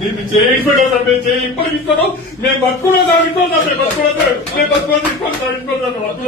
నీకు చేయించుకుంటాం సార్ మేము చేయి ఇప్పటికి ఇస్తాను మేము బతుకున్నాం సార్ సార్ మేము బతుకున్నాం సార్. మేము బతుకున్నాం సార్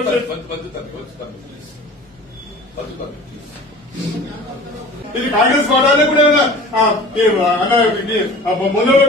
సార్ బతుకున్నాం. ఇది కాంగ్రెస్ అన్న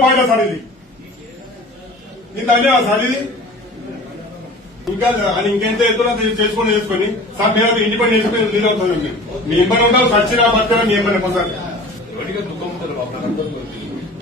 పాయింట్ సార్ ఇది. సార్ ఇది. ఇంకా ఇంకెంత ఎత్తున చేసుకొని చేసుకొని. సార్ పని చేసుకుని లీడ్ అవుతుంది మేము. మీ ఇబ్బంది ఉంటాం సచ్చినా మీ ఇబ్బంది సార్ ఎవరిగా దుఃఖం ఉంటుంది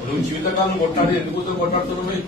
నువ్వు జీవితకాలం కొట్లాడి ఎందుకు కొట్లాడుతున్నావు మరి?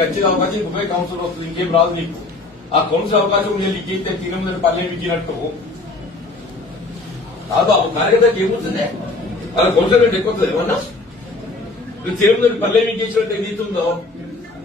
వచ్చే అవకాశం ముప్పై కౌన్సిల్ వస్తుంది ఇంకేం రాదు నీకు. ఆ కౌన్సిల్ అవకాశం నేను నీకు తినమని పల్లె ఇచ్చినట్టు. కాదు ఆ కార్యకర్తకి ఏమవుతుంది అలా కౌన్సిల్ అంటే ఎక్కువ ఏమన్నా? నువ్వు తిరుమల పల్లె విక్కించినట్టు ఏది ఇస్తుందో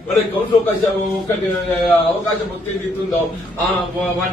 మరి కౌన్సిల్ అవకాశం ఒక అవకాశం వస్తే ఏది ఇస్తుందో ఆ,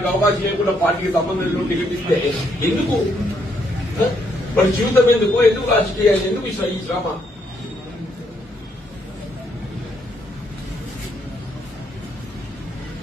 అవకాశం లేకుండా పార్టీకి సంబంధం లేకుండా టికెట్ ఇస్తే ఎందుకు మరి జీవితం ఎందుకు? ఎందుకు రాజకీయాలు? ఎందుకు ఈ శ్రమ?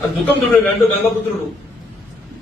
ఆ దుఃఖం చూడండి రెండు గంగపుత్రుడు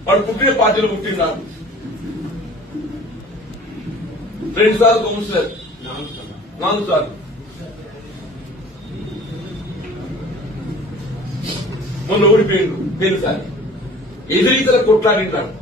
వాడు పుట్టిన పార్టీలో పుట్టినాడు రెండు సార్లు కౌన్సిలర్ నాలుగు సార్లు. మొన్న ఓడిపోయిండు పేరుసారి ఎదురీతల కొట్లాడినాడు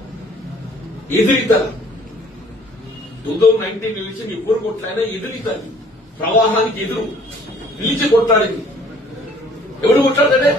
ఎదురీతల. టూ థౌజండ్ నైన్టీన్ ఎలక్షన్ ఎప్పుడు కొట్లాడినా ఎదురీతలు. ప్రవాహానికి ఎదురు. నిలిచి కొట్లాడింది. ఎవడు కొట్లాడతాడే?